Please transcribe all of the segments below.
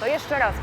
to jeszcze raz.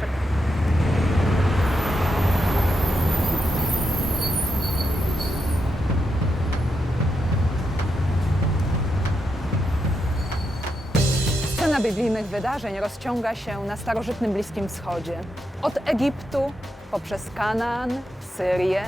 Scena biblijnych wydarzeń rozciąga się na starożytnym Bliskim Wschodzie. Od Egiptu poprzez Kanaan, Syrię,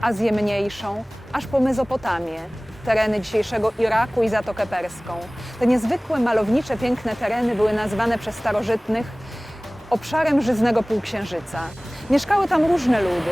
Azję Mniejszą, aż po Mezopotamię, tereny dzisiejszego Iraku i Zatokę Perską. Te niezwykłe, malownicze, piękne tereny były nazywane przez starożytnych obszarem żyznego półksiężyca. Mieszkały tam różne ludy.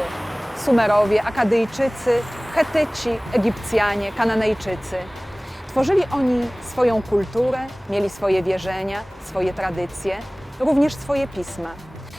Sumerowie, Akadyjczycy, Chetyci, Egipcjanie, Kananejczycy. Tworzyli oni swoją kulturę, mieli swoje wierzenia, swoje tradycje, również swoje pisma.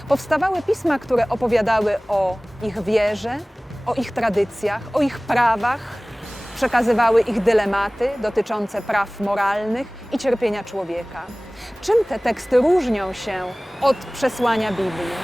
Powstawały pisma, które opowiadały o ich wierze, o ich tradycjach, o ich prawach, przekazywały ich dylematy dotyczące praw moralnych i cierpienia człowieka. Czym te teksty różnią się od przesłania Biblii?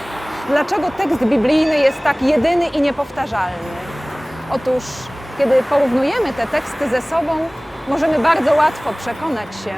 Dlaczego tekst biblijny jest tak jedyny i niepowtarzalny? Otóż, kiedy porównujemy te teksty ze sobą, możemy bardzo łatwo przekonać się,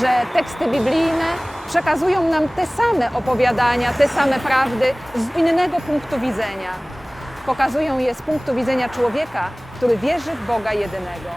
że teksty biblijne przekazują nam te same opowiadania, te same prawdy z innego punktu widzenia. Pokazują je z punktu widzenia człowieka, który wierzy w Boga jedynego.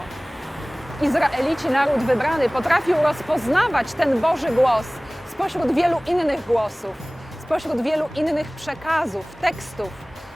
Izraelici, naród wybrany, potrafił rozpoznawać ten Boży głos spośród wielu innych głosów, spośród wielu innych przekazów, tekstów.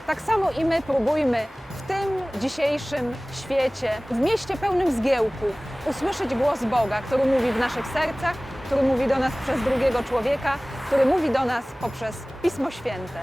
Tak samo i my próbujmy w tym dzisiejszym świecie, w mieście pełnym zgiełku, usłyszeć głos Boga, który mówi w naszych sercach, który mówi do nas przez drugiego człowieka, który mówi do nas poprzez Pismo Święte.